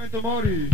Movimento Mori.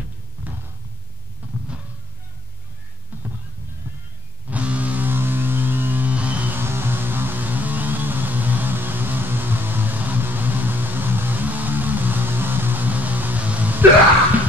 Ah!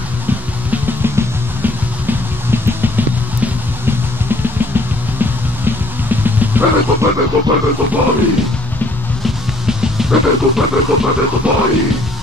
Perfetto, perfetto, perfetto, poi! Perfetto, perfetto, perfetto, poi!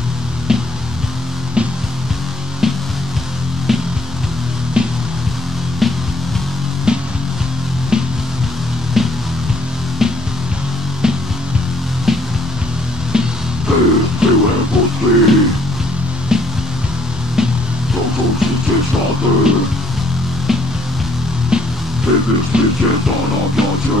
Wyszlicie to na wiacie.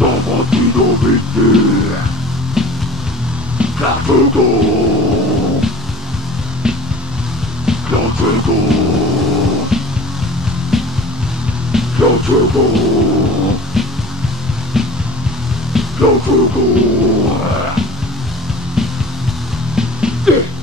Dawać mi do bity. Dlaczego? Dlaczego? Dlaczego? Dlaczego? Byłem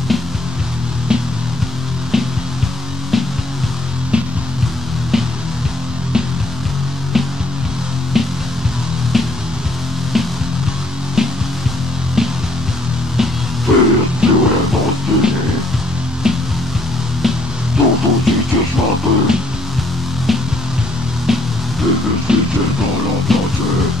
Pierdolą nocy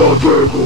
Dlaczego?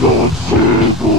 Dlaczego?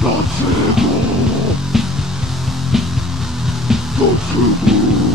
Dlaczego? Dlaczego?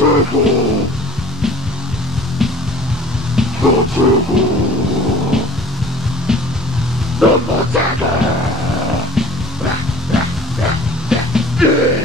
Dlaczego? Dlaczego? Dlaczego? Dlaczego? Dlaczego? Czy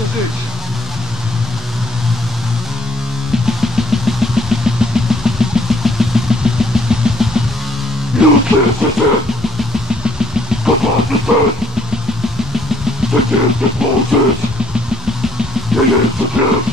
warto żyć? Jesteście Kochany sen Codziennie tworzyć Nie jest krew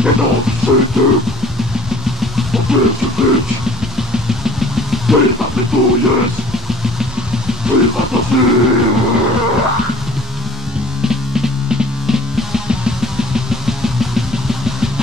Nienawidzę tym Odbierzcie żyć Chyba my tu jest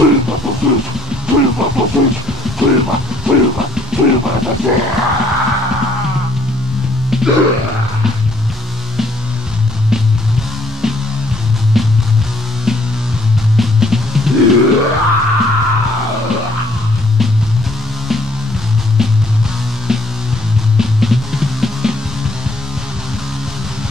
車と車車と車車車車だぜ。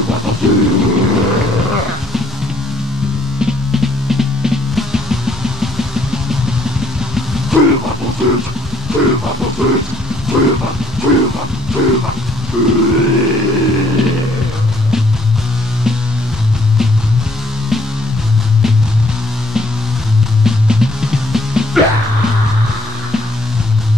Fuck!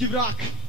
Luft.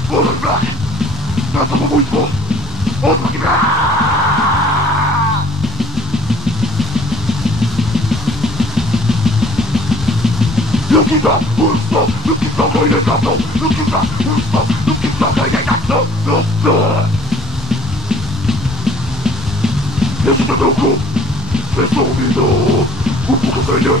Upokorzenie,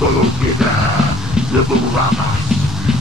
to rozwinę, nie pomurawać,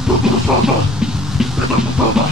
to do szata, będę budować,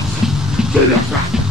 ciebie świat.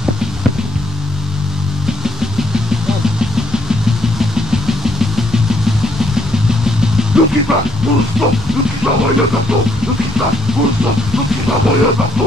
Lukita, mnóstwo, lukita, moje dawno, lukita, mnóstwo, lukita, moje dawno.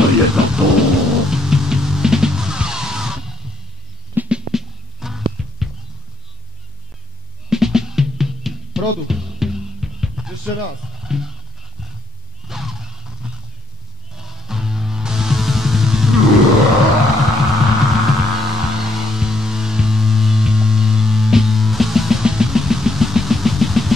Moje dawno. Produkt. Jeszcze raz.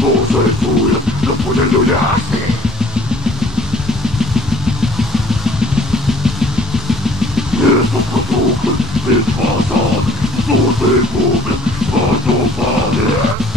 Boże, tu jest, rozbudzę ludziach pomógł, wytwarzan, złoty główny, zmarnowany. Jezus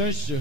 distância.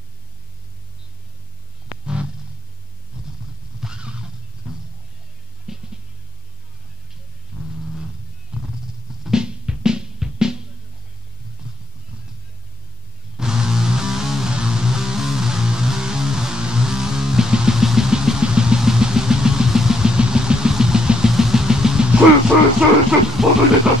Movimentação!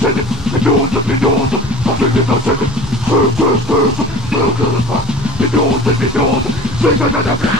Serce, pieniądze, pieniądze Życie na dobra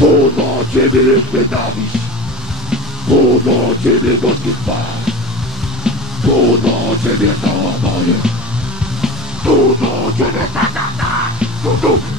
Puno ciebie nienawiść Puno ciebie gorzki twarz Puno ciebie załamanie Puno ciebie ta ta ta Tu tu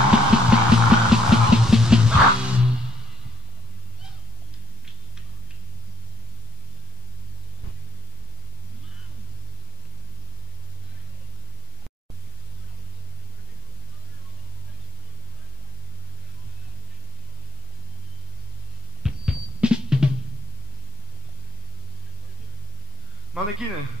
Nochmal aqui, né?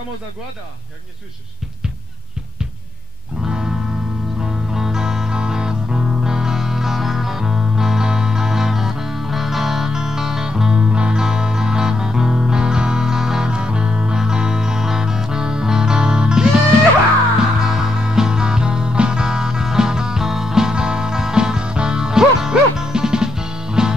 Samo zagłada, jak nie słyszysz.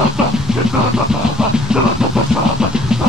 サ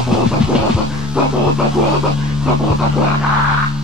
ポータクワダサポータクワダサポータクワ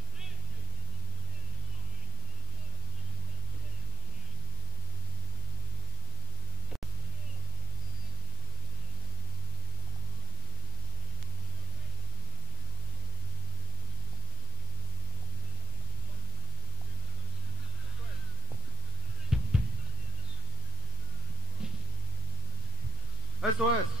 Esto es.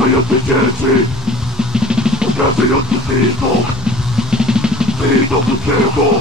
Wracający siercy Wracający sygnok Sygnok ludzkiego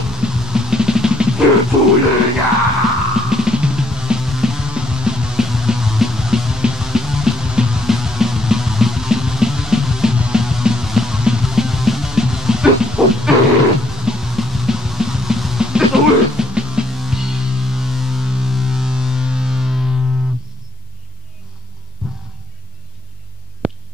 Wytulenia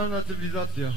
Alternatywna cywilizacja.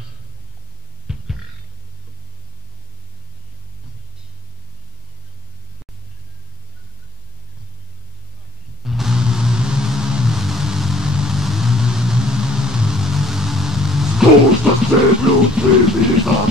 Ludzki stan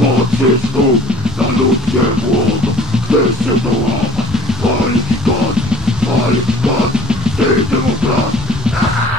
Podcisnął na ludzkie błoto. Chcesz się dołamać Walki kot, walki kot. Ty demokrat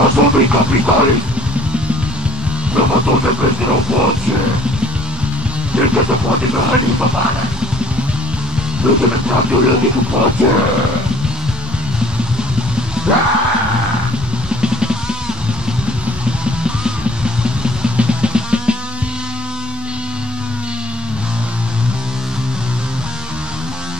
Razumij kapitalizm! Prema to se bezira u poće! Neka se podi mehanizma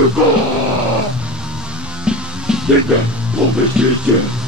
Będę go! Idę po wyżycie! Wielki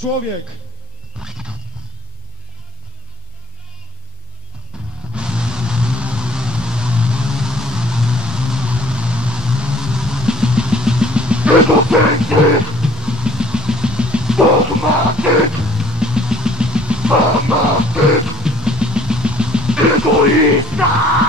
Człowiek! Egocentryk! Dogmatyk! Fanatyk! Egoista!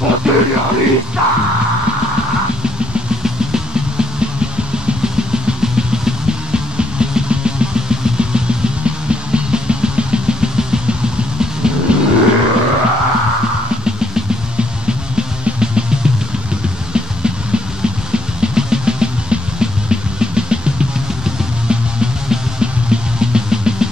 Materialista!